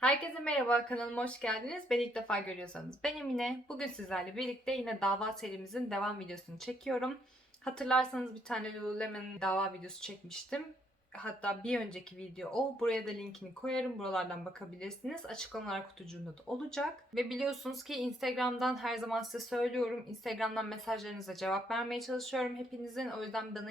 Herkese merhaba, kanalıma hoş geldiniz. Beni ilk defa görüyorsanız ben Emine. Bugün sizlerle birlikte yine dava serimizin devam videosunu çekiyorum. Hatırlarsanız bir tane Lululemon dava videosu çekmiştim. Hatta bir önceki video o. Buraya da linkini koyarım. Buralardan bakabilirsiniz. Açıklamalar kutucuğunda da olacak. Ve biliyorsunuz ki Instagram'dan her zaman size söylüyorum. Instagram'dan mesajlarınıza cevap vermeye çalışıyorum hepinizin. O yüzden bana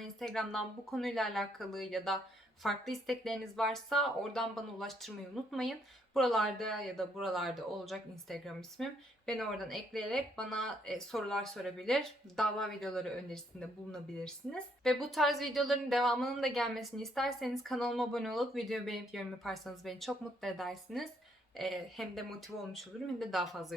Instagram'dan bu konuyla alakalı ya da farklı istekleriniz varsa oradan bana ulaştırmayı unutmayın. Buralarda ya da buralarda olacak Instagram ismim. Beni oradan ekleyerek bana e, sorular sorabilir. Dava videoları önerisinde bulunabilirsiniz. Ve bu tarz videoların devamının da gelmesini isterseniz kanalıma abone olup videoyu beğenip yorum yaparsanız beni çok mutlu edersiniz. E, hem de motive olmuş olurum hem de daha fazla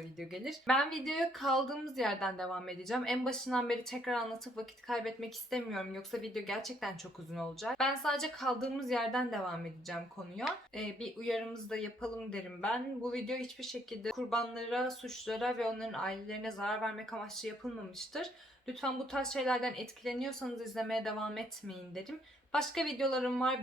video gelir. Ben videoya kaldığımız yerden devam edeceğim. En başından beri tekrar anlatıp vakit kaybetmek istemiyorum. Yoksa video gerçekten çok uzun olacak. Ben sadece kaldığımız yerden devam edeceğim konuya. E, bir uyarımızı da yapalım derim ben. Bu video hiçbir şekilde kurbanlara, suçlara ve onların ailelerine zarar vermek amaçlı yapılmamıştır. Lütfen bu tarz şeylerden etkileniyorsanız izlemeye devam etmeyin derim. Başka videolarım var,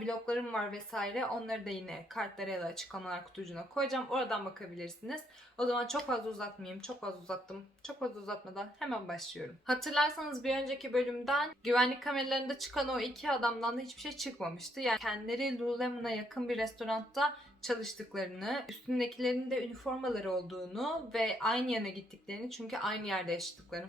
bloglarım var vesaire. Onları da yine kartlara ya da açıklamalar kutucuğuna koyacağım. Oradan bakabilirsiniz. O zaman çok fazla uzatmayayım. Çok fazla uzattım. Çok fazla uzatmadan hemen başlıyorum. Hatırlarsanız bir önceki bölümden güvenlik kameralarında çıkan o iki adamdan da hiçbir şey çıkmamıştı. Yani kendileri Lululemon'a yakın bir restoranda çalıştıklarını, üstündekilerin de üniformaları olduğunu ve aynı yana gittiklerini çünkü aynı yerde yaşadıklarını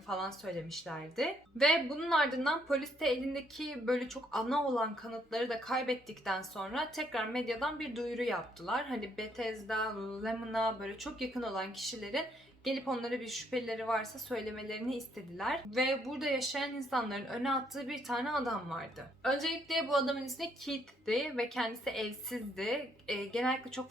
falan söylemişlerdi. Ve bunun ardından polis de elindeki böyle çok ana olan kanıtları da kaybettikten sonra tekrar medyadan bir duyuru yaptılar. Hani Bethesda, Lululemon'a böyle çok yakın olan kişilerin gelip onlara bir şüphelileri varsa söylemelerini istediler. Ve burada yaşayan insanların öne attığı bir tane adam vardı. Öncelikle bu adamın ismi Keith'ti ve kendisi evsizdi. E, genellikle çok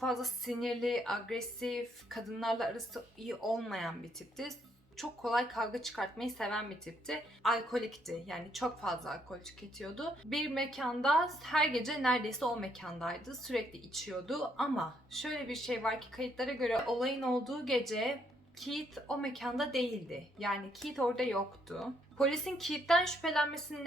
fazla sinirli, agresif, kadınlarla arası iyi olmayan bir tipti çok kolay kavga çıkartmayı seven bir tipti. Alkolikti yani çok fazla alkol tüketiyordu. Bir mekanda her gece neredeyse o mekandaydı. Sürekli içiyordu ama şöyle bir şey var ki kayıtlara göre olayın olduğu gece Keith o mekanda değildi. Yani Keith orada yoktu. Polisin Keith'ten şüphelenmesinin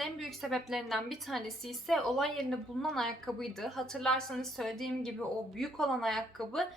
en büyük sebeplerinden bir tanesi ise olay yerinde bulunan ayakkabıydı. Hatırlarsanız söylediğim gibi o büyük olan ayakkabı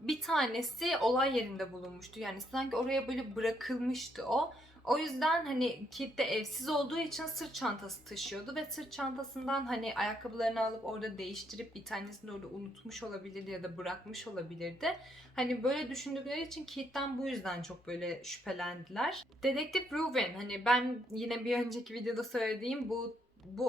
bir tanesi olay yerinde bulunmuştu. Yani sanki oraya böyle bırakılmıştı o. O yüzden hani Kit de evsiz olduğu için sırt çantası taşıyordu ve sırt çantasından hani ayakkabılarını alıp orada değiştirip bir tanesini orada unutmuş olabilirdi ya da bırakmış olabilirdi. Hani böyle düşündükleri için Kit'ten bu yüzden çok böyle şüphelendiler. Dedektif Ruben hani ben yine bir önceki videoda söylediğim bu bu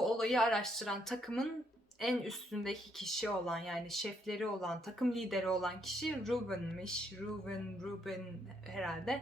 olayı araştıran takımın en üstündeki kişi olan yani şefleri olan, takım lideri olan kişi Ruben'miş. Ruben, Ruben herhalde.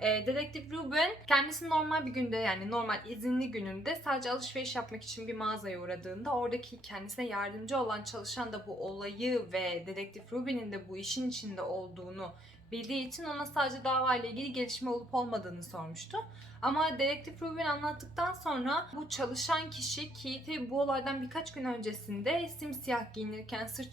E, Dedektif Ruben kendisi normal bir günde yani normal izinli gününde sadece alışveriş yapmak için bir mağazaya uğradığında oradaki kendisine yardımcı olan çalışan da bu olayı ve Dedektif Ruben'in de bu işin içinde olduğunu bildiği için ona sadece dava ile ilgili gelişme olup olmadığını sormuştu. Ama dedektif Ruben anlattıktan sonra bu çalışan kişi Keith'i bu olaydan birkaç gün öncesinde simsiyah giyinirken sırt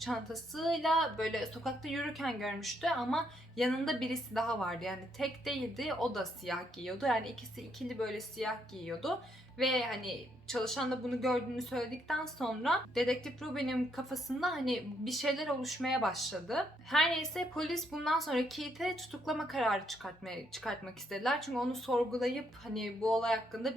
çantasıyla böyle sokakta yürürken görmüştü ama yanında birisi daha vardı. Yani tek değildi o da siyah giyiyordu. Yani ikisi ikili böyle siyah giyiyordu. Ve hani çalışan da bunu gördüğünü söyledikten sonra dedektif Ruben'in kafasında hani bir şeyler oluşmaya başladı. Her neyse polis bundan sonra Keith'e tutuklama kararı çıkartmaya çıkartmak istediler. Çünkü onu sorgulayıp hani bu olay hakkında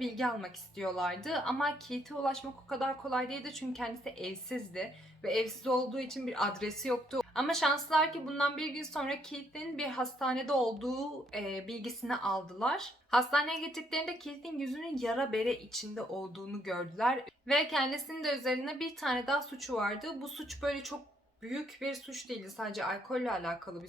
bilgi almak istiyorlardı. Ama Keith'e ulaşmak o kadar kolay değildi çünkü kendisi evsizdi ve evsiz olduğu için bir adresi yoktu. Ama şanslılar ki bundan bir gün sonra Keith'in bir hastanede olduğu e, bilgisini aldılar. Hastaneye gittiklerinde Keith'in yüzünün yara bere içinde olduğunu gördüler ve kendisinin de üzerine bir tane daha suçu vardı. Bu suç böyle çok büyük bir suç değildi. Sadece alkolle alakalı bir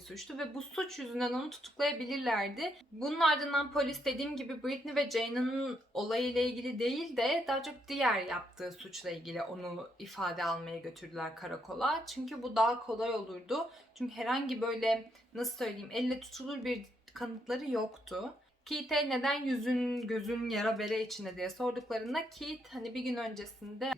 suçtu ve bu suç yüzünden onu tutuklayabilirlerdi. Bunun ardından polis dediğim gibi Britney ve Jane'ın olayıyla ilgili değil de daha çok diğer yaptığı suçla ilgili onu ifade almaya götürdüler karakola. Çünkü bu daha kolay olurdu. Çünkü herhangi böyle nasıl söyleyeyim elle tutulur bir kanıtları yoktu. Keith'e neden yüzün gözün yara bere içinde diye sorduklarında Keith hani bir gün öncesinde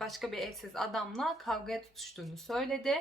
başka bir evsiz adamla kavgaya tutuştuğunu söyledi.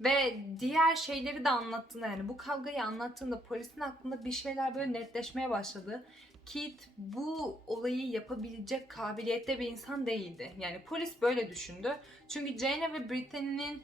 Ve diğer şeyleri de anlattığında yani bu kavgayı anlattığında polisin aklında bir şeyler böyle netleşmeye başladı. Keith bu olayı yapabilecek kabiliyette bir insan değildi. Yani polis böyle düşündü. Çünkü Jane ve Brittany'nin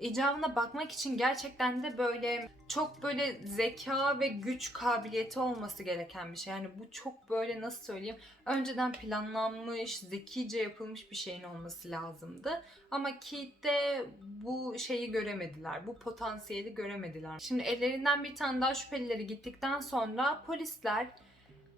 icabına bakmak için gerçekten de böyle çok böyle zeka ve güç kabiliyeti olması gereken bir şey. Yani bu çok böyle nasıl söyleyeyim önceden planlanmış, zekice yapılmış bir şeyin olması lazımdı. Ama Keith'te bu şeyi göremediler. Bu potansiyeli göremediler. Şimdi ellerinden bir tane daha şüphelileri gittikten sonra polisler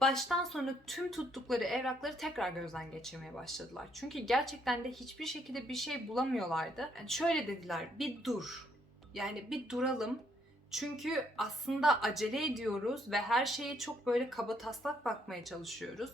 baştan sona tüm tuttukları evrakları tekrar gözden geçirmeye başladılar. Çünkü gerçekten de hiçbir şekilde bir şey bulamıyorlardı. Yani şöyle dediler, bir dur. Yani bir duralım. Çünkü aslında acele ediyoruz ve her şeye çok böyle kaba taslak bakmaya çalışıyoruz.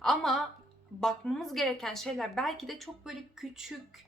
Ama bakmamız gereken şeyler belki de çok böyle küçük,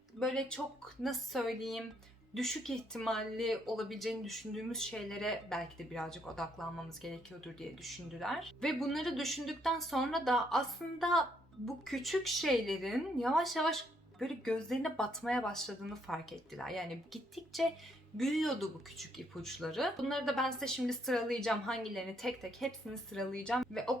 böyle çok nasıl söyleyeyim, düşük ihtimalli olabileceğini düşündüğümüz şeylere belki de birazcık odaklanmamız gerekiyordur diye düşündüler. Ve bunları düşündükten sonra da aslında bu küçük şeylerin yavaş yavaş böyle gözlerine batmaya başladığını fark ettiler. Yani gittikçe büyüyordu bu küçük ipuçları. Bunları da ben size şimdi sıralayacağım. Hangilerini tek tek hepsini sıralayacağım. Ve o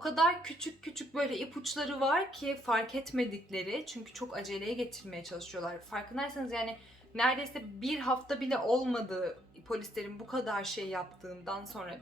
kadar küçük küçük böyle ipuçları var ki fark etmedikleri. Çünkü çok aceleye getirmeye çalışıyorlar. Farkındaysanız yani neredeyse bir hafta bile olmadı polislerin bu kadar şey yaptığından sonra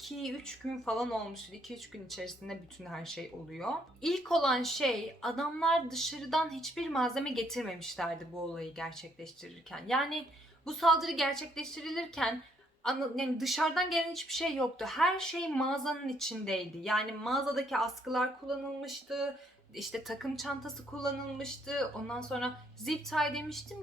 2-3 gün falan olmuştur. 2-3 gün içerisinde bütün her şey oluyor. İlk olan şey adamlar dışarıdan hiçbir malzeme getirmemişlerdi bu olayı gerçekleştirirken. Yani bu saldırı gerçekleştirilirken yani dışarıdan gelen hiçbir şey yoktu. Her şey mağazanın içindeydi. Yani mağazadaki askılar kullanılmıştı. İşte takım çantası kullanılmıştı. Ondan sonra zip tie demiştim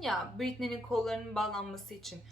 ya Britney'nin kollarının bağlanması için.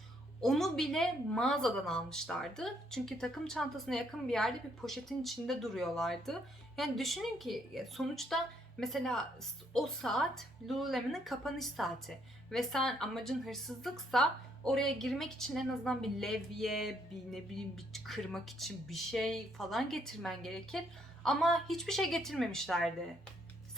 Onu bile mağazadan almışlardı. Çünkü takım çantasına yakın bir yerde bir poşetin içinde duruyorlardı. Yani düşünün ki sonuçta mesela o saat Lululemon'ın kapanış saati. Ve sen amacın hırsızlıksa oraya girmek için en azından bir levye, bir ne bileyim bir kırmak için bir şey falan getirmen gerekir. Ama hiçbir şey getirmemişlerdi.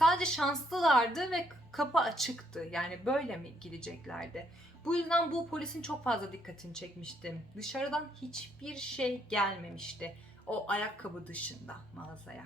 Sadece şanslılardı ve kapı açıktı. Yani böyle mi gireceklerdi? Bu yüzden bu polisin çok fazla dikkatini çekmişti. Dışarıdan hiçbir şey gelmemişti. O ayakkabı dışında mağazaya.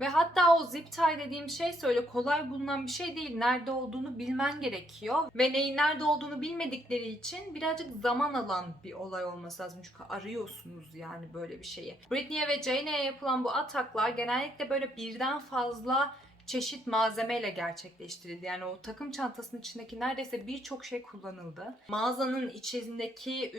Ve hatta o zip tie dediğim şey öyle kolay bulunan bir şey değil. Nerede olduğunu bilmen gerekiyor. Ve neyin nerede olduğunu bilmedikleri için birazcık zaman alan bir olay olması lazım. Çünkü arıyorsunuz yani böyle bir şeyi. Britney'e ve Jane'e yapılan bu ataklar genellikle böyle birden fazla çeşit malzemeyle gerçekleştirildi. Yani o takım çantasının içindeki neredeyse birçok şey kullanıldı. Mağazanın içindeki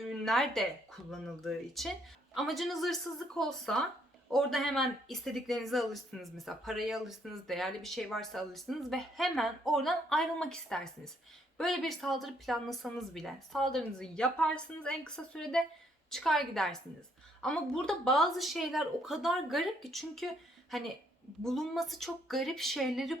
ürünler de kullanıldığı için amacınız hırsızlık olsa orada hemen istediklerinizi alırsınız. Mesela parayı alırsınız, değerli bir şey varsa alırsınız ve hemen oradan ayrılmak istersiniz. Böyle bir saldırı planlasanız bile saldırınızı yaparsınız en kısa sürede çıkar gidersiniz. Ama burada bazı şeyler o kadar garip ki çünkü hani bulunması çok garip şeyleri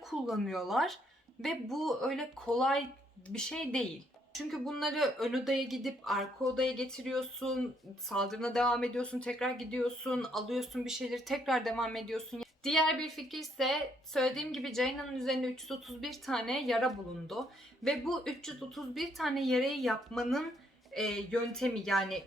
kullanıyorlar ve bu öyle kolay bir şey değil. Çünkü bunları ön odaya gidip arka odaya getiriyorsun, saldırına devam ediyorsun, tekrar gidiyorsun, alıyorsun bir şeyleri, tekrar devam ediyorsun. Diğer bir fikir ise söylediğim gibi Jayna'nın üzerinde 331 tane yara bulundu. Ve bu 331 tane yarayı yapmanın e, yöntemi yani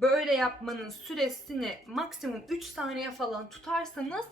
böyle yapmanın süresini maksimum 3 saniye falan tutarsanız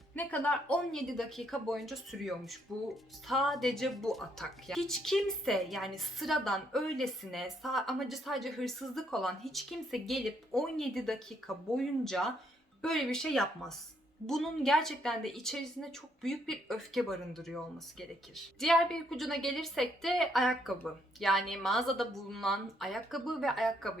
ne kadar 17 dakika boyunca sürüyormuş bu sadece bu atak. Yani hiç kimse yani sıradan öylesine amacı sadece hırsızlık olan hiç kimse gelip 17 dakika boyunca böyle bir şey yapmaz. Bunun gerçekten de içerisinde çok büyük bir öfke barındırıyor olması gerekir. Diğer bir ipucuna gelirsek de ayakkabı. Yani mağazada bulunan ayakkabı ve ayakkabı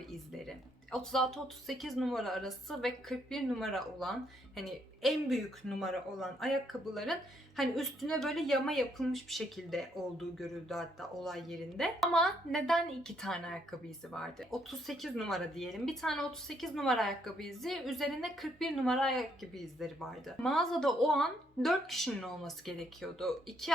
izleri. 36-38 numara arası ve 41 numara olan hani en büyük numara olan ayakkabıların hani üstüne böyle yama yapılmış bir şekilde olduğu görüldü hatta olay yerinde. Ama neden iki tane ayakkabı izi vardı? 38 numara diyelim. Bir tane 38 numara ayakkabı izi, üzerinde 41 numara ayakkabı izleri vardı. Mağazada o an 4 kişinin olması gerekiyordu. İki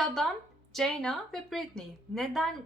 adam, Jaina ve Britney. Neden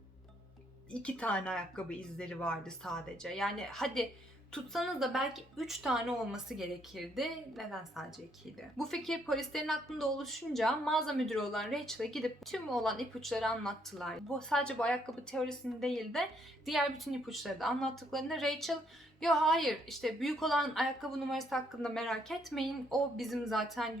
iki tane ayakkabı izleri vardı sadece. Yani hadi tutsanız da belki 3 tane olması gerekirdi. Neden sadece 2'ydi? Bu fikir polislerin aklında oluşunca mağaza müdürü olan Rachel'a gidip tüm olan ipuçları anlattılar. Bu sadece bu ayakkabı teorisini değil de diğer bütün ipuçları da anlattıklarında Rachel Yo hayır işte büyük olan ayakkabı numarası hakkında merak etmeyin. O bizim zaten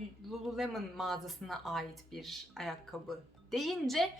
Lululemon mağazasına ait bir ayakkabı deyince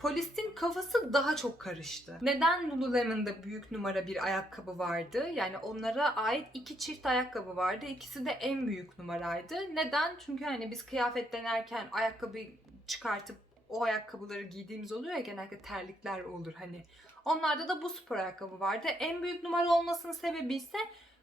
Polisin kafası daha çok karıştı. Neden Lululemon'da büyük numara bir ayakkabı vardı? Yani onlara ait iki çift ayakkabı vardı. İkisi de en büyük numaraydı. Neden? Çünkü hani biz kıyafet denerken ayakkabı çıkartıp o ayakkabıları giydiğimiz oluyor ya genellikle terlikler olur hani. Onlarda da bu spor ayakkabı vardı. En büyük numara olmasının sebebi ise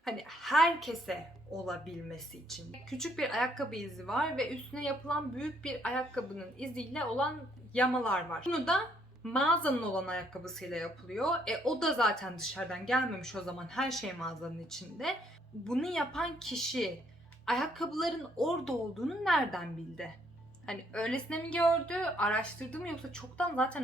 hani herkese olabilmesi için. Küçük bir ayakkabı izi var ve üstüne yapılan büyük bir ayakkabının iziyle olan yamalar var. Bunu da mağazanın olan ayakkabısıyla yapılıyor. E o da zaten dışarıdan gelmemiş o zaman her şey mağazanın içinde. Bunu yapan kişi ayakkabıların orada olduğunu nereden bildi? Hani öylesine mi gördü, araştırdı mı yoksa çoktan zaten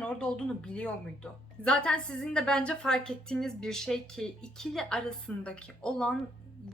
orada olduğunu biliyor muydu? Zaten sizin de bence fark ettiğiniz bir şey ki ikili arasındaki olan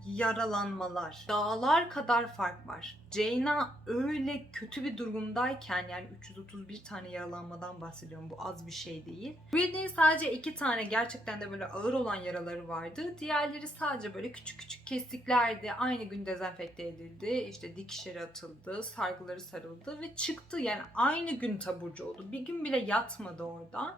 yaralanmalar. Dağlar kadar fark var. Jaina öyle kötü bir durumdayken yani 331 tane yaralanmadan bahsediyorum bu az bir şey değil. Britney sadece iki tane gerçekten de böyle ağır olan yaraları vardı. Diğerleri sadece böyle küçük küçük kesiklerdi. Aynı gün dezenfekte edildi. İşte dikişleri atıldı, sargıları sarıldı ve çıktı. Yani aynı gün taburcu oldu. Bir gün bile yatmadı orada.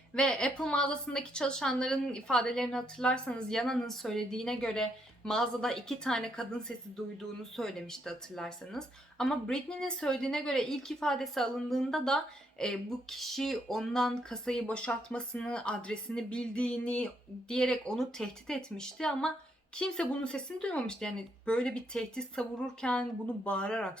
Ve Apple mağazasındaki çalışanların ifadelerini hatırlarsanız Yana'nın söylediğine göre mağazada iki tane kadın sesi duyduğunu söylemişti hatırlarsanız. Ama Britney'nin söylediğine göre ilk ifadesi alındığında da e, bu kişi ondan kasayı boşaltmasını, adresini bildiğini diyerek onu tehdit etmişti ama kimse bunun sesini duymamıştı. Yani böyle bir tehdit savururken bunu bağırarak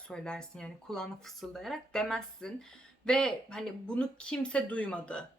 söylersin yani kulağına fısıldayarak demezsin. Ve hani bunu kimse duymadı.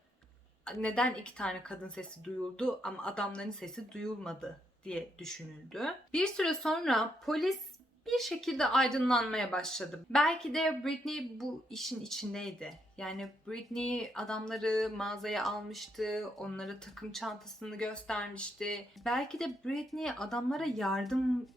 Neden iki tane kadın sesi duyuldu ama adamların sesi duyulmadı diye düşünüldü. Bir süre sonra polis bir şekilde aydınlanmaya başladı. Belki de Britney bu işin içindeydi. Yani Britney adamları mağazaya almıştı, onlara takım çantasını göstermişti. Belki de Britney adamlara yardım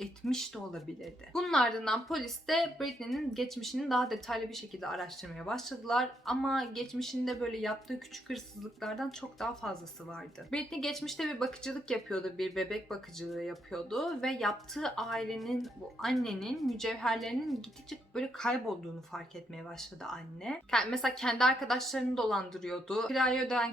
etmiş de olabilirdi. Bunun ardından polis de Britney'nin geçmişini daha detaylı bir şekilde araştırmaya başladılar ama geçmişinde böyle yaptığı küçük hırsızlıklardan çok daha fazlası vardı. Britney geçmişte bir bakıcılık yapıyordu, bir bebek bakıcılığı yapıyordu ve yaptığı ailenin, bu annenin mücevherlerinin gittikçe böyle kaybolduğunu fark etmeye başladı anne. Mesela kendi arkadaşlarını dolandırıyordu. Kirayı ödeyen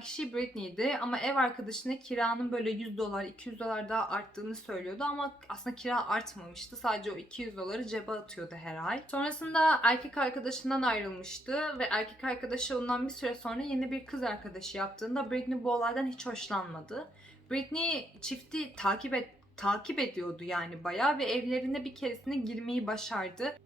kişi Britney'di ama ev arkadaşına kiranın böyle 100 dolar, 200 dolar daha arttığını söylüyordu ama aslında kira artmamıştı. Sadece o 200 doları cebe atıyordu her ay. Sonrasında erkek arkadaşından ayrılmıştı ve erkek arkadaşı ondan bir süre sonra yeni bir kız arkadaşı yaptığında Britney bu olaydan hiç hoşlanmadı. Britney çifti takip et takip ediyordu yani bayağı ve evlerine bir keresine girmeyi başardı.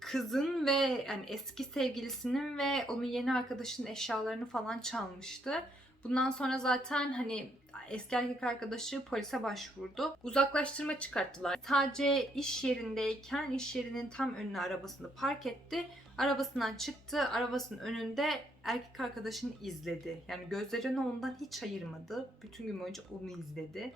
Kızın ve yani eski sevgilisinin ve onun yeni arkadaşının eşyalarını falan çalmıştı. Bundan sonra zaten hani eski erkek arkadaşı polise başvurdu. Uzaklaştırma çıkarttılar. Sadece iş yerindeyken iş yerinin tam önüne arabasını park etti. Arabasından çıktı. Arabasının önünde erkek arkadaşını izledi. Yani gözlerini ondan hiç ayırmadı. Bütün gün boyunca onu izledi.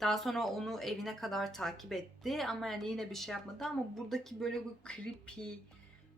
Daha sonra onu evine kadar takip etti ama yani yine bir şey yapmadı ama buradaki böyle bu creepy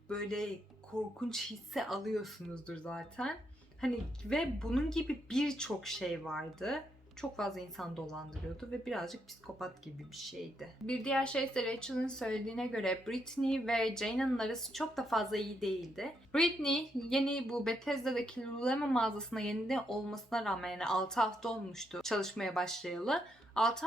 böyle korkunç hisse alıyorsunuzdur zaten. Hani ve bunun gibi birçok şey vardı. Çok fazla insan dolandırıyordu ve birazcık psikopat gibi bir şeydi. Bir diğer şey ise Rachel'ın söylediğine göre Britney ve Jane'ın arası çok da fazla iyi değildi. Britney yeni bu Bethesda'daki Lululemon mağazasına yeni olmasına rağmen yani 6 hafta olmuştu çalışmaya başlayalı. 6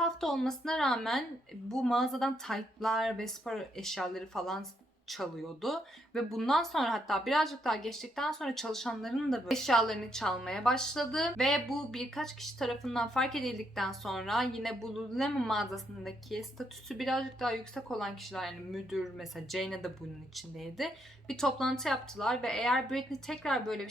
hafta olmasına rağmen bu mağazadan taytlar ve spor eşyaları falan çalıyordu. Ve bundan sonra hatta birazcık daha geçtikten sonra çalışanların da böyle eşyalarını çalmaya başladı. Ve bu birkaç kişi tarafından fark edildikten sonra yine bu Lululemon mağazasındaki statüsü birazcık daha yüksek olan kişiler yani müdür mesela Jane da bunun içindeydi. Bir toplantı yaptılar ve eğer Britney tekrar böyle bir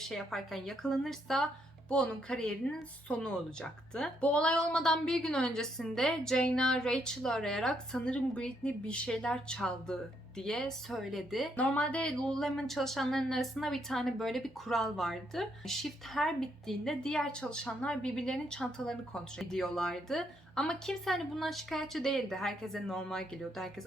şey yaparken yakalanırsa bu onun kariyerinin sonu olacaktı. Bu olay olmadan bir gün öncesinde Jaina Rachel'ı arayarak sanırım Britney bir şeyler çaldı diye söyledi. Normalde Lululemon çalışanların arasında bir tane böyle bir kural vardı. Shift her bittiğinde diğer çalışanlar birbirlerinin çantalarını kontrol ediyorlardı. Ama kimse hani bundan şikayetçi değildi. Herkese normal geliyordu. Herkes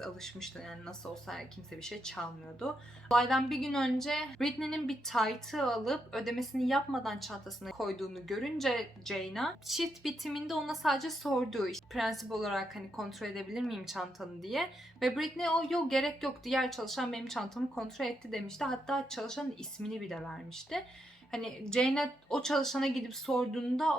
alışmıştı. Yani nasıl olsa kimse bir şey çalmıyordu. Olaydan bir gün önce Britney'nin bir tight'ı alıp ödemesini yapmadan çantasına koyduğunu görünce Jane'a shift bitiminde ona sadece sordu. İşte prensip olarak hani kontrol edebilir miyim çantanı diye. Ve Britney o yok gerek yok diğer çalışan benim çantamı kontrol etti demişti. Hatta çalışanın ismini bile vermişti. Hani Jane'e o çalışana gidip sorduğunda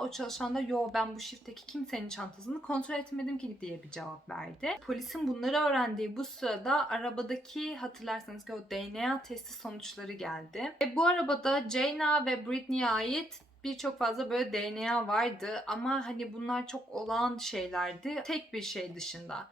o çalışan da yo ben bu şiftteki kimsenin çantasını kontrol etmedim ki diye bir cevap verdi. Polisin bunları öğrendiği bu sırada arabadaki hatırlarsanız ki o DNA testi sonuçları geldi. Ve bu arabada Jane'a ve Britney'e ait birçok fazla böyle DNA vardı ama hani bunlar çok olağan şeylerdi. Tek bir şey dışında.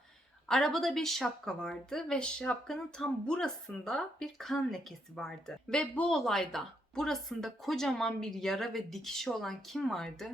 Arabada bir şapka vardı ve şapkanın tam burasında bir kan lekesi vardı. Ve bu olayda burasında kocaman bir yara ve dikişi olan kim vardı?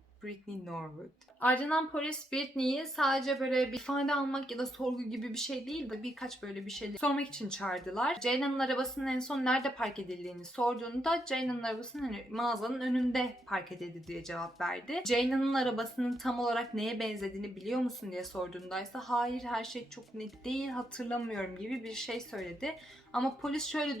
Britney Norwood. Ardından polis Britney'i sadece böyle bir ifade almak ya da sorgu gibi bir şey değil de birkaç böyle bir şey sormak için çağırdılar. Jane'ın arabasının en son nerede park edildiğini sorduğunda Jane'ın arabasının hani mağazanın önünde park edildi diye cevap verdi. Jane'ın arabasının tam olarak neye benzediğini biliyor musun diye sorduğunda ise hayır her şey çok net değil hatırlamıyorum gibi bir şey söyledi. Ama polis şöyle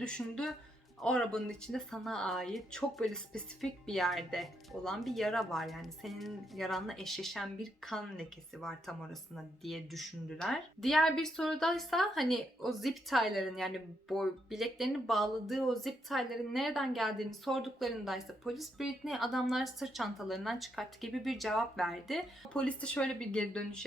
düşündü o arabanın içinde sana ait çok böyle spesifik bir yerde olan bir yara var yani senin yaranla eşleşen bir kan lekesi var tam orasında diye düşündüler. Diğer bir sorudaysa hani o zip tie'ların yani boy bileklerini bağladığı o zip tie'ların nereden geldiğini sorduklarındaysa polis Britney adamlar sırt çantalarından çıkarttı gibi bir cevap verdi. Polis de şöyle bir geri dönüş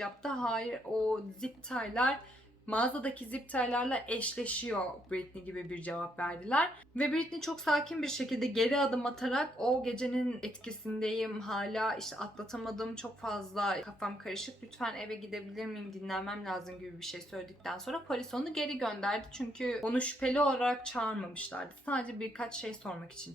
yaptı. Hayır o zip tie'lar mağazadaki zip tie'larla eşleşiyor Britney gibi bir cevap verdiler. Ve Britney çok sakin bir şekilde geri adım atarak o gecenin etkisindeyim hala işte atlatamadım çok fazla kafam karışık lütfen eve gidebilir miyim dinlenmem lazım gibi bir şey söyledikten sonra polis onu geri gönderdi. Çünkü onu şüpheli olarak çağırmamışlardı. Sadece birkaç şey sormak için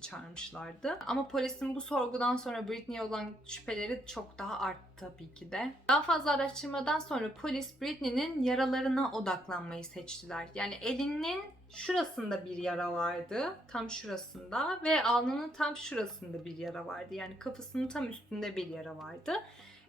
çağırmışlardı. Ama polisin bu sorgudan sonra Britney'e olan şüpheleri çok daha arttı tabii ki de. Daha fazla araştırmadan sonra polis Britney'nin yaralarına odaklanmayı seçtiler. Yani elinin şurasında bir yara vardı. Tam şurasında ve alnının tam şurasında bir yara vardı. Yani kafasının tam üstünde bir yara vardı.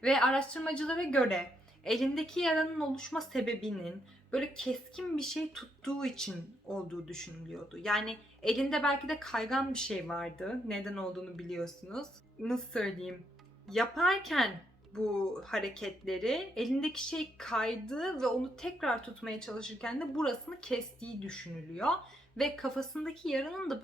Ve araştırmacılara göre elindeki yaranın oluşma sebebinin böyle keskin bir şey tuttuğu için olduğu düşünülüyordu. Yani elinde belki de kaygan bir şey vardı. Neden olduğunu biliyorsunuz. Nasıl söyleyeyim? Yaparken bu hareketleri elindeki şey kaydı ve onu tekrar tutmaya çalışırken de burasını kestiği düşünülüyor. Ve kafasındaki yaranın da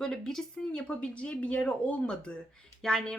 böyle birisinin yapabileceği bir yara olmadığı. Yani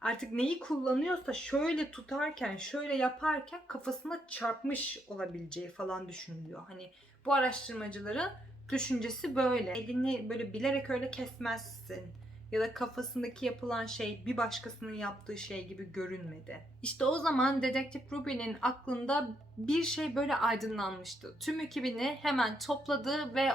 artık neyi kullanıyorsa şöyle tutarken, şöyle yaparken kafasına çarpmış olabileceği falan düşünülüyor. Hani bu araştırmacıların düşüncesi böyle. Elini böyle bilerek öyle kesmezsin ya da kafasındaki yapılan şey bir başkasının yaptığı şey gibi görünmedi. İşte o zaman Dedektif Ruby'nin aklında bir şey böyle aydınlanmıştı. Tüm ekibini hemen topladı ve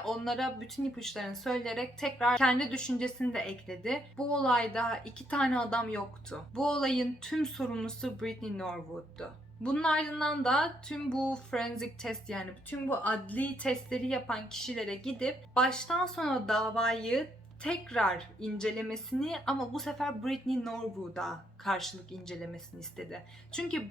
onlara bütün ipuçlarını söyleyerek tekrar kendi düşüncesini de ekledi. Bu olayda iki tane adam yoktu. Bu olayın tüm sorumlusu Britney Norwood'du. Bunun ardından da tüm bu forensic test yani tüm bu adli testleri yapan kişilere gidip baştan sona davayı tekrar incelemesini ama bu sefer Britney Norwood'a karşılık incelemesini istedi. Çünkü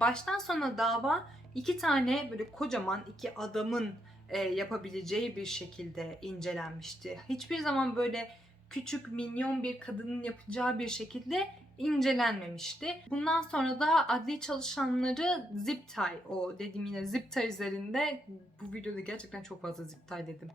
baştan sona dava iki tane böyle kocaman iki adamın e, yapabileceği bir şekilde incelenmişti. Hiçbir zaman böyle küçük minyon bir kadının yapacağı bir şekilde incelenmemişti. Bundan sonra da adli çalışanları zip tie, o dediğim yine zip tie üzerinde bu videoda gerçekten çok fazla zip tie dedim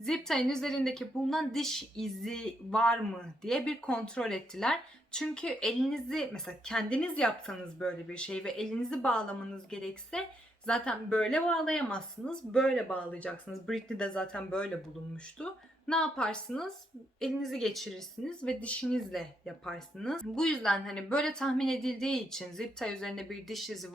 zip tie'nin üzerindeki bulunan diş izi var mı diye bir kontrol ettiler. Çünkü elinizi mesela kendiniz yapsanız böyle bir şey ve elinizi bağlamanız gerekse zaten böyle bağlayamazsınız. Böyle bağlayacaksınız. Britney de zaten böyle bulunmuştu. Ne yaparsınız? Elinizi geçirirsiniz ve dişinizle yaparsınız. Bu yüzden hani böyle tahmin edildiği için zip tie üzerinde bir diş izi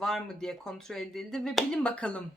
var mı diye kontrol edildi ve bilin bakalım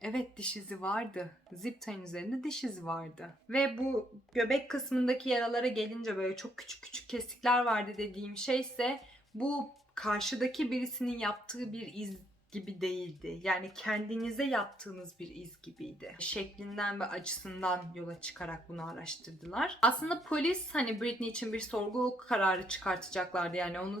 Evet diş izi vardı. Zip tie'nin üzerinde diş izi vardı. Ve bu göbek kısmındaki yaralara gelince böyle çok küçük küçük kesikler vardı dediğim şey ise bu karşıdaki birisinin yaptığı bir iz gibi değildi. Yani kendinize yaptığınız bir iz gibiydi. Şeklinden ve açısından yola çıkarak bunu araştırdılar. Aslında polis hani Britney için bir sorgu kararı çıkartacaklardı. Yani onu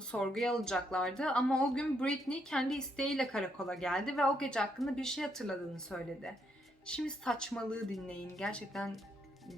sorguya alacaklardı. Ama o gün Britney kendi isteğiyle karakola geldi ve o gece hakkında bir şey hatırladığını söyledi. Şimdi saçmalığı dinleyin. Gerçekten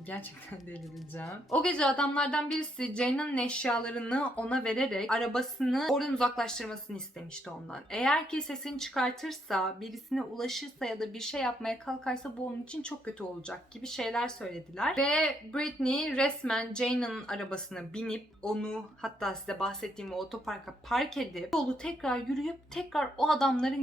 Gerçekten delireceğim. O gece adamlardan birisi Jane'ın eşyalarını ona vererek arabasını oradan uzaklaştırmasını istemişti ondan. Eğer ki sesini çıkartırsa, birisine ulaşırsa ya da bir şey yapmaya kalkarsa bu onun için çok kötü olacak gibi şeyler söylediler. Ve Britney resmen Jane'ın arabasına binip onu hatta size bahsettiğim o otoparka park edip yolu tekrar yürüyüp tekrar o adamların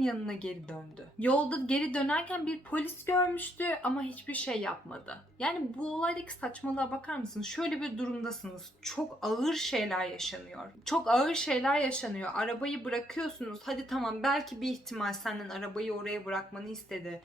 yanına geri döndü. Yolda geri dönerken bir polis görmüştü ama hiçbir şey yapmadı. Yani bu olaydaki saçmalığa bakar mısınız? Şöyle bir durumdasınız. Çok ağır şeyler yaşanıyor. Çok ağır şeyler yaşanıyor. Arabayı bırakıyorsunuz. Hadi tamam belki bir ihtimal senden arabayı oraya bırakmanı istedi.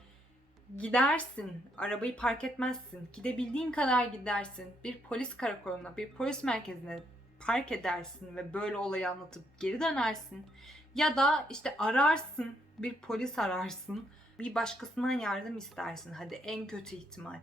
Gidersin. Arabayı park etmezsin. Gidebildiğin kadar gidersin. Bir polis karakoluna, bir polis merkezine park edersin ve böyle olayı anlatıp geri dönersin. Ya da işte ararsın, bir polis ararsın, bir başkasından yardım istersin. Hadi en kötü ihtimal.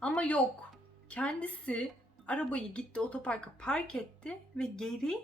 Ama yok. Kendisi arabayı gitti otoparka park etti ve geri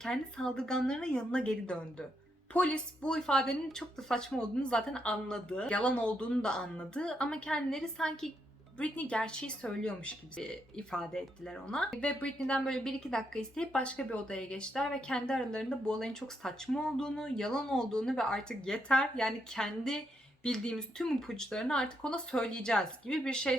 kendi saldırganlarının yanına geri döndü. Polis bu ifadenin çok da saçma olduğunu zaten anladı. Yalan olduğunu da anladı ama kendileri sanki Britney gerçeği söylüyormuş gibi ifade ettiler ona. Ve Britney'den böyle 1-2 dakika isteyip başka bir odaya geçtiler ve kendi aralarında bu olayın çok saçma olduğunu, yalan olduğunu ve artık yeter yani kendi bildiğimiz tüm ipuçlarını artık ona söyleyeceğiz gibi bir şey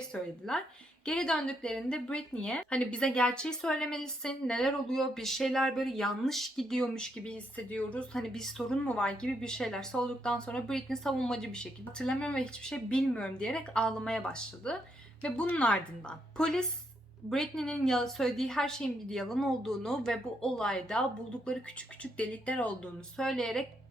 söylediler. Geri döndüklerinde Britney'e hani bize gerçeği söylemelisin, neler oluyor, bir şeyler böyle yanlış gidiyormuş gibi hissediyoruz, hani bir sorun mu var gibi bir şeyler sorduktan sonra Britney savunmacı bir şekilde hatırlamıyorum ve hiçbir şey bilmiyorum diyerek ağlamaya başladı. Ve bunun ardından polis Britney'nin söylediği her şeyin bir yalan olduğunu ve bu olayda buldukları küçük küçük delikler olduğunu söyleyerek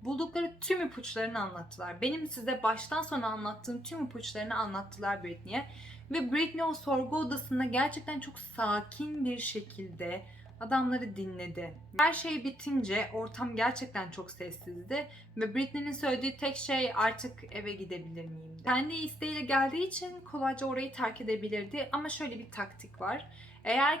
buldukları tüm ipuçlarını anlattılar. Benim size baştan sona anlattığım tüm ipuçlarını anlattılar Britney'e. Ve Britney o sorgu odasında gerçekten çok sakin bir şekilde adamları dinledi. Her şey bitince ortam gerçekten çok sessizdi ve Britney'nin söylediği tek şey artık eve gidebilir miyim? Kendi isteğiyle geldiği için kolayca orayı terk edebilirdi ama şöyle bir taktik var. Eğer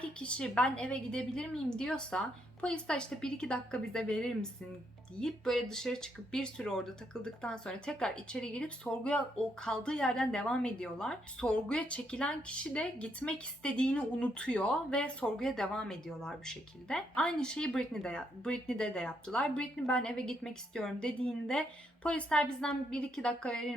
ki kişi ben eve gidebilir miyim diyorsa polis de işte 1-2 dakika bize verir misin deyip böyle dışarı çıkıp bir süre orada takıldıktan sonra tekrar içeri girip sorguya o kaldığı yerden devam ediyorlar. Sorguya çekilen kişi de gitmek istediğini unutuyor ve sorguya devam ediyorlar bu şekilde. Aynı şeyi Britney'de, Britney'de de yaptılar. Britney ben eve gitmek istiyorum dediğinde polisler bizden 1-2 dakika verir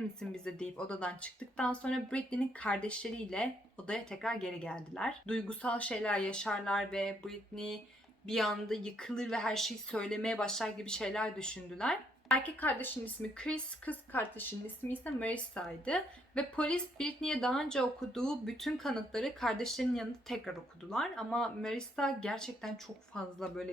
misin bize deyip odadan çıktıktan sonra Britney'nin kardeşleriyle odaya tekrar geri geldiler. Duygusal şeyler yaşarlar ve Britney bir anda yıkılır ve her şeyi söylemeye başlar gibi şeyler düşündüler. Erkek kardeşinin ismi Chris, kız kardeşinin ismi ise Marissa'ydı. Ve polis Britney'e daha önce okuduğu bütün kanıtları kardeşlerinin yanında tekrar okudular. Ama Marissa gerçekten çok fazla böyle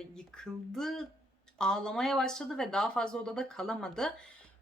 yıkıldı, ağlamaya başladı ve daha fazla odada kalamadı.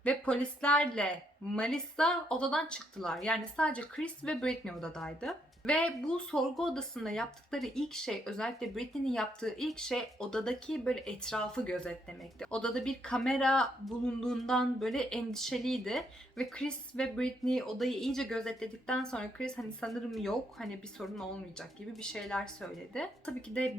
Ve polislerle Melissa odadan çıktılar. Yani sadece Chris ve Britney odadaydı. Ve bu sorgu odasında yaptıkları ilk şey özellikle Britney'nin yaptığı ilk şey odadaki böyle etrafı gözetlemekti. Odada bir kamera bulunduğundan böyle endişeliydi ve Chris ve Britney odayı iyice gözetledikten sonra Chris hani sanırım yok hani bir sorun olmayacak gibi bir şeyler söyledi. Tabii ki de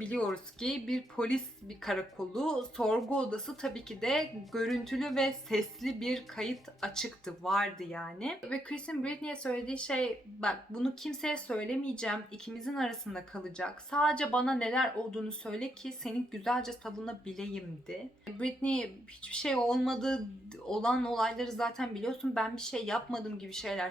biliyoruz ki bir polis bir karakolu sorgu odası tabii ki de görüntülü ve sesli bir kayıt açıktı vardı yani. Ve Chris'in Britney'e söylediği şey bak bunu kimseye söylemeyeceğim ikimizin arasında kalacak. Sadece bana neler olduğunu söyle ki seni güzelce savunabileyimdi. Britney hiçbir şey olmadı olan olayları zaten biliyorsun ben bir şey yapmadım gibi şeyler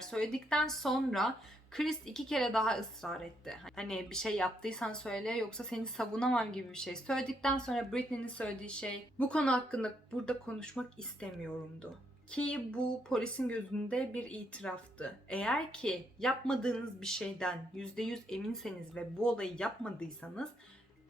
söyledikten sonra Chris iki kere daha ısrar etti. Hani bir şey yaptıysan söyle yoksa seni savunamam gibi bir şey söyledikten sonra Britney'nin söylediği şey bu konu hakkında burada konuşmak istemiyorumdu. Ki bu polisin gözünde bir itiraftı. Eğer ki yapmadığınız bir şeyden %100 eminseniz ve bu olayı yapmadıysanız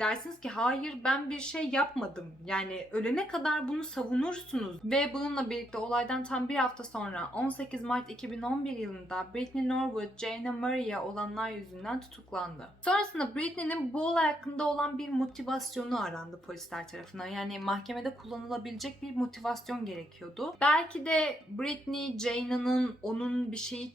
dersiniz ki hayır ben bir şey yapmadım. Yani ölene kadar bunu savunursunuz. Ve bununla birlikte olaydan tam bir hafta sonra 18 Mart 2011 yılında Britney Norwood, Jane Maria olanlar yüzünden tutuklandı. Sonrasında Britney'nin bu olay hakkında olan bir motivasyonu arandı polisler tarafından. Yani mahkemede kullanılabilecek bir motivasyon gerekiyordu. Belki de Britney, Jane'ın onun bir şeyi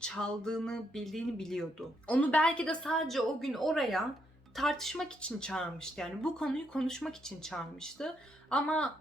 çaldığını bildiğini biliyordu. Onu belki de sadece o gün oraya tartışmak için çağırmıştı. Yani bu konuyu konuşmak için çağırmıştı. Ama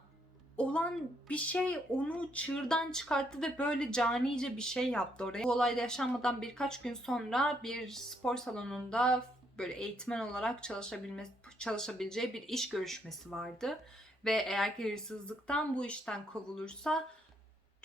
olan bir şey onu çığırdan çıkarttı ve böyle canice bir şey yaptı oraya. Bu olayda yaşanmadan birkaç gün sonra bir spor salonunda böyle eğitmen olarak çalışabilmesi, çalışabileceği bir iş görüşmesi vardı. Ve eğer ki hırsızlıktan bu işten kovulursa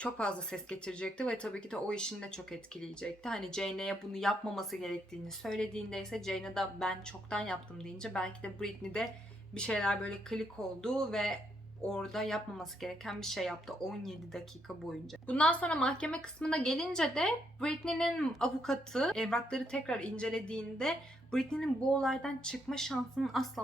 çok fazla ses getirecekti ve tabii ki de o işini de çok etkileyecekti. Hani Jane'e bunu yapmaması gerektiğini söylediğinde ise Jane da ben çoktan yaptım deyince belki de Britney'de bir şeyler böyle klik oldu ve orada yapmaması gereken bir şey yaptı 17 dakika boyunca. Bundan sonra mahkeme kısmına gelince de Britney'nin avukatı evrakları tekrar incelediğinde Britney'nin bu olaydan çıkma şansının asla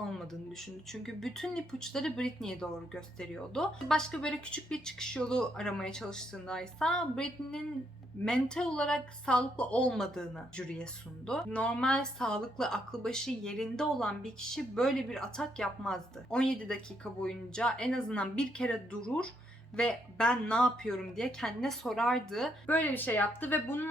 olmadığını düşündü. Çünkü bütün ipuçları Britney'e doğru gösteriyordu. Başka böyle küçük bir çıkış yolu aramaya çalıştığında ise Britney'nin mental olarak sağlıklı olmadığını jüriye sundu. Normal, sağlıklı, aklı başı yerinde olan bir kişi böyle bir atak yapmazdı. 17 dakika boyunca en azından bir kere durur ve ben ne yapıyorum diye kendine sorardı. Böyle bir şey yaptı ve bunun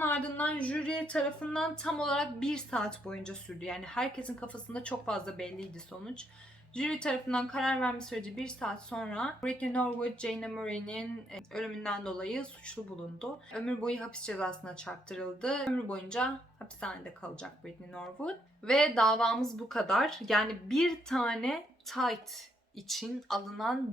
ardından jüri tarafından tam olarak bir saat boyunca sürdü. Yani herkesin kafasında çok fazla belliydi sonuç. Jüri tarafından karar verme süreci bir saat sonra Britney Norwood, Jane Murray'nin e, ölümünden dolayı suçlu bulundu. Ömür boyu hapis cezasına çarptırıldı. Ömür boyunca hapishanede kalacak Britney Norwood. Ve davamız bu kadar. Yani bir tane tight için alınan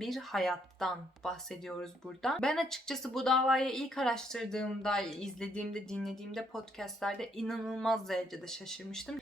bir hayattan bahsediyoruz burada. Ben açıkçası bu davayı ilk araştırdığımda, izlediğimde, dinlediğimde podcastlerde inanılmaz derecede şaşırmıştım.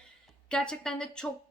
Gerçekten de çok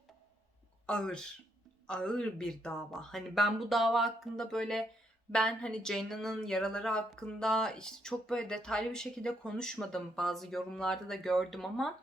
ağır, ağır bir dava. Hani ben bu dava hakkında böyle ben hani Jane'ın yaraları hakkında işte çok böyle detaylı bir şekilde konuşmadım. Bazı yorumlarda da gördüm ama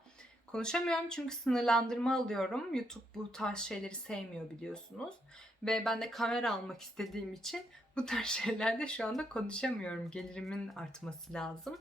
konuşamıyorum çünkü sınırlandırma alıyorum. YouTube bu tarz şeyleri sevmiyor biliyorsunuz. Ve ben de kamera almak istediğim için bu tarz şeylerde şu anda konuşamıyorum. Gelirimin artması lazım.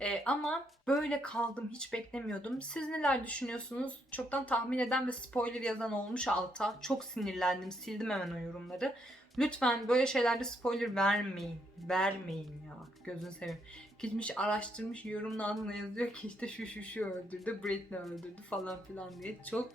Ee, ama böyle kaldım. Hiç beklemiyordum. Siz neler düşünüyorsunuz? Çoktan tahmin eden ve spoiler yazan olmuş alta. Çok sinirlendim. Sildim hemen o yorumları. Lütfen böyle şeylerde spoiler vermeyin. Vermeyin ya. Gözünü seveyim. Gitmiş araştırmış yorumun altına yazıyor ki işte şu şu şu öldürdü. Britney öldürdü falan filan diye. Çok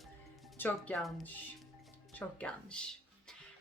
çok yanlış. Çok yanlış.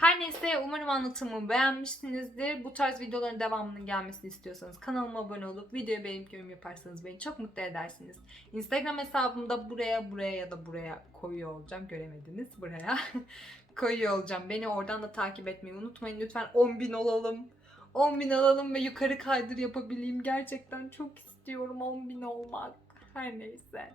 Her neyse umarım anlatımımı beğenmişsinizdir. Bu tarz videoların devamının gelmesini istiyorsanız kanalıma abone olup videoyu beğenip yorum yaparsanız beni çok mutlu edersiniz. Instagram hesabımda buraya buraya ya da buraya koyuyor olacağım. Göremediniz buraya. koyuyor olacağım. Beni oradan da takip etmeyi unutmayın. Lütfen 10.000 olalım. 10.000 alalım ve yukarı kaydır yapabileyim. Gerçekten çok istiyorum 10.000 olmak. Her neyse.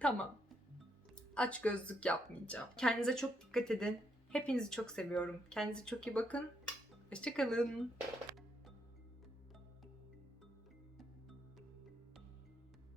Tamam. Aç gözlük yapmayacağım. Kendinize çok dikkat edin. Hepinizi çok seviyorum. Kendinize çok iyi bakın. Hoşçakalın.